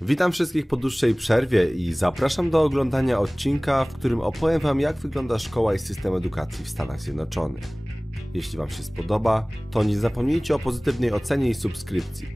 Witam wszystkich po dłuższej przerwie i zapraszam do oglądania odcinka, w którym opowiem Wam, jak wygląda szkoła i system edukacji w Stanach Zjednoczonych. Jeśli Wam się spodoba, to nie zapomnijcie o pozytywnej ocenie i subskrypcji.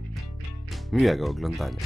Miłego oglądania.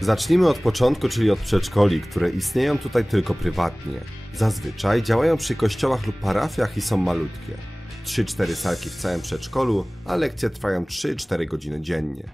Zacznijmy od początku, czyli od przedszkoli, które istnieją tutaj tylko prywatnie. Zazwyczaj działają przy kościołach lub parafiach i są malutkie. 3-4 salki w całym przedszkolu, a lekcje trwają 3-4 godziny dziennie.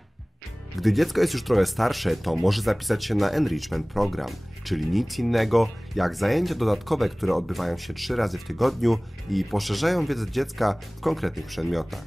Gdy dziecko jest już trochę starsze, to może zapisać się na Enrichment Program, czyli nic innego jak zajęcia dodatkowe, które odbywają się 3 razy w tygodniu i poszerzają wiedzę dziecka w konkretnych przedmiotach.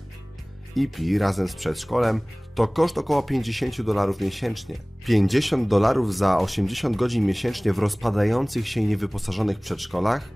IP razem z przedszkolem to koszt około 50 dolarów miesięcznie. 50 dolarów za 80 godzin miesięcznie w rozpadających się i niewyposażonych przedszkolach?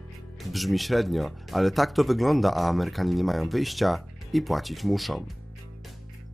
Brzmi średnio, ale tak to wygląda, a Amerykanie nie mają wyjścia i płacić muszą.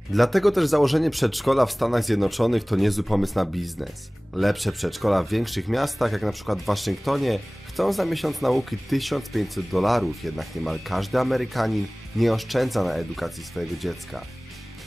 Dlatego też założenie przedszkola w Stanach Zjednoczonych to niezły pomysł na biznes. Lepsze przedszkola w większych miastach, jak na przykład w Waszyngtonie, chcą za miesiąc nauki 1500 dolarów, jednak niemal każdy Amerykanin nie oszczędza na edukacji swojego dziecka.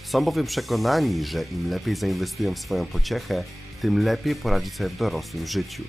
Są bowiem przekonani, że im lepiej zainwestują w swoją pociechę, tym lepiej poradzi sobie w dorosłym życiu.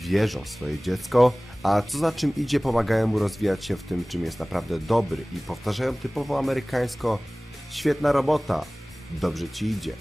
Wierzą w swoje dziecko, a co za czym idzie, pomagają mu rozwijać się w tym, czym jest naprawdę dobry i powtarzają typowo amerykańsko świetna robota, dobrze ci idzie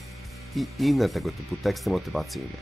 i inne tego typu teksty motywacyjne.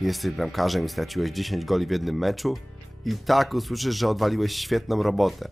Jesteś bramkarzem i straciłeś 10 goli w jednym meczu i tak usłyszysz, że odwaliłeś świetną robotę.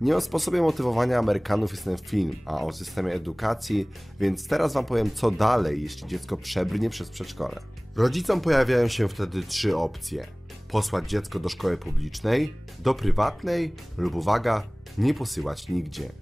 Nie o sposobie motywowania Amerykanów jest ten film, a o systemie edukacji, więc teraz Wam powiem co dalej, jeśli dziecko przebrnie przez przedszkole. Rodzicom pojawiają się wtedy trzy opcje. Posłać dziecko do szkoły publicznej, do prywatnej lub uwaga, nie posyłać nigdzie.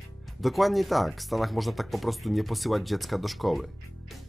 Dokładnie tak, w Stanach można tak po prostu nie posyłać dziecka do szkoły.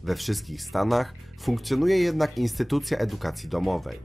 We wszystkich Stanach funkcjonuje jednak instytucja edukacji domowej.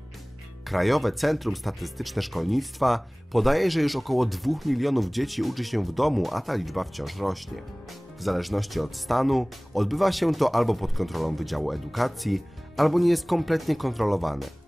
Krajowe Centrum Statystyczne Szkolnictwa podaje, że już około 2 milionów dzieci uczy się w domu, a ta liczba wciąż rośnie. W zależności od stanu odbywa się to albo pod kontrolą Wydziału Edukacji, albo nie jest kompletnie kontrolowane.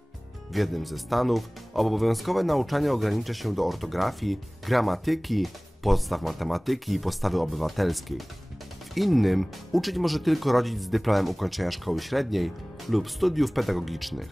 W jednym ze stanów obowiązkowe nauczanie ogranicza się do ortografii, gramatyki, podstaw matematyki i postawy obywatelskiej. W innym uczyć może tylko rodzic z dyplomem ukończenia szkoły średniej lub studiów pedagogicznych.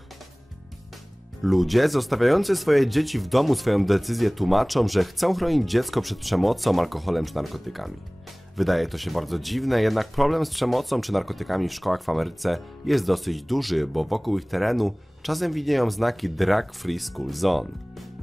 Ludzie zostawiający swoje dzieci w domu swoją decyzję tłumaczą, że chcą chronić dziecko przed przemocą, alkoholem czy narkotykami. Wydaje to się bardzo dziwne, jednak problem z przemocą czy narkotykami w szkołach w Ameryce jest dosyć duży, bo wokół ich terenu czasem widnieją znaki Drug Free School Zone.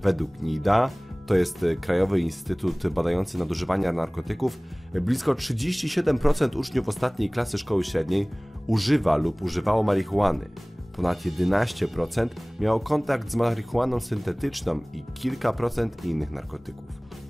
Według NIDA, to jest Krajowy Instytut badający nadużywania narkotyków, blisko 37% uczniów ostatniej klasy szkoły średniej używa lub używało marihuany ponad 11% miało kontakt z marihuaną syntetyczną i kilka procent innych narkotyków.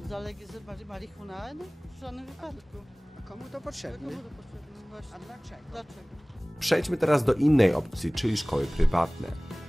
Zalegalizować marihuanę? W żadnym wypadku. A komu to potrzebne? Komu to potrzebne? Właśnie. A dlaczego? Dlaczego? Przejdźmy teraz do innej opcji, czyli szkoły prywatne.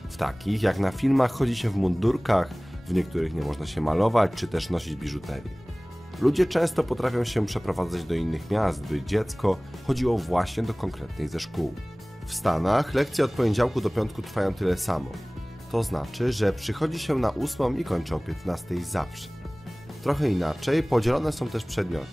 W takich, jak na filmach, chodzi się w mundurkach, w niektórych nie można się malować czy też nosić biżuterię. Ludzie często potrafią się przeprowadzać do innych miast, by dziecko chodziło właśnie do konkretnej ze szkół. W Stanach lekcje od poniedziałku do piątku trwają tyle samo. To znaczy, że przychodzi się na 8 i kończy o 15 zawsze. Trochę inaczej podzielone są też przedmioty.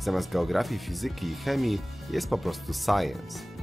Zamiast geografii, fizyki i chemii jest po prostu science.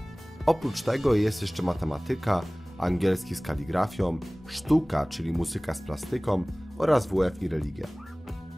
Oprócz tego jest jeszcze matematyka, angielski z kaligrafią, sztuka, czyli muzyka z plastyką oraz WF i religia.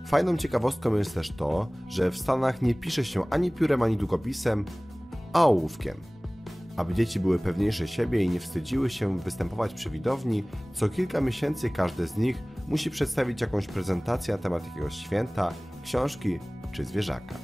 Fajną ciekawostką jest też to, że w Stanach nie pisze się ani piórem, ani długopisem, a ołówkiem. Aby dzieci były pewniejsze siebie i nie wstydziły się występować przy widowni, co kilka miesięcy każde z nich musi przedstawić jakąś prezentację na temat jakiegoś święta, książki czy zwierzaka.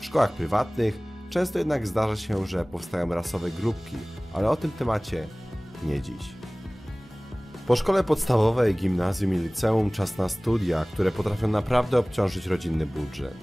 W szkołach prywatnych często jednak zdarza się, że powstają rasowe grupki, ale o tym temacie nie dziś. Po szkole podstawowej, gimnazjum i liceum czas na studia, które potrafią naprawdę obciążyć rodzinny budżet.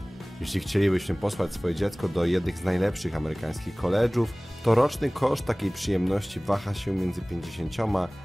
Jeśli chcielibyśmy posłać swoje dziecko do jednych z najlepszych amerykańskich koledżów, to roczny koszt takiej przyjemności waha się między 50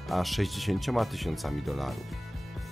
a 60 tysiącami dolarów.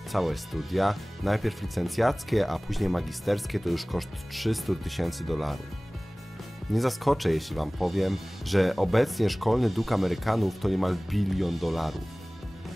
Całe studia, najpierw licencjackie, a później magisterskie, to już koszt 300 tysięcy dolarów. Nie zaskoczę, jeśli Wam powiem, że obecnie szkolny dług Amerykanów to niemal bilion dolarów.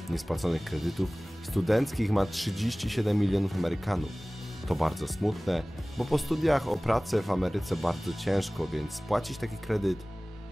Niespłaconych kredytów studenckich ma 37 milionów Amerykanów. To bardzo smutne, bo po studiach o pracę w Ameryce bardzo ciężko, więc spłacić taki kredyt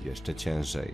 jeszcze ciężej.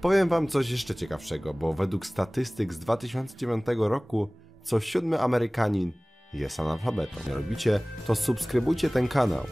Powiem wam coś jeszcze ciekawszego, bo według statystyk z 2009 roku co siódmy Amerykanin jest analfabetą. Nie robicie, to subskrybujcie ten kanał.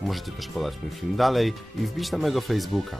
Możecie też podać mój film dalej i wbić na mojego Facebooka.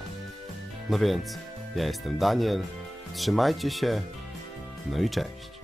No więc, ja jestem Daniel, trzymajcie się, no i cześć.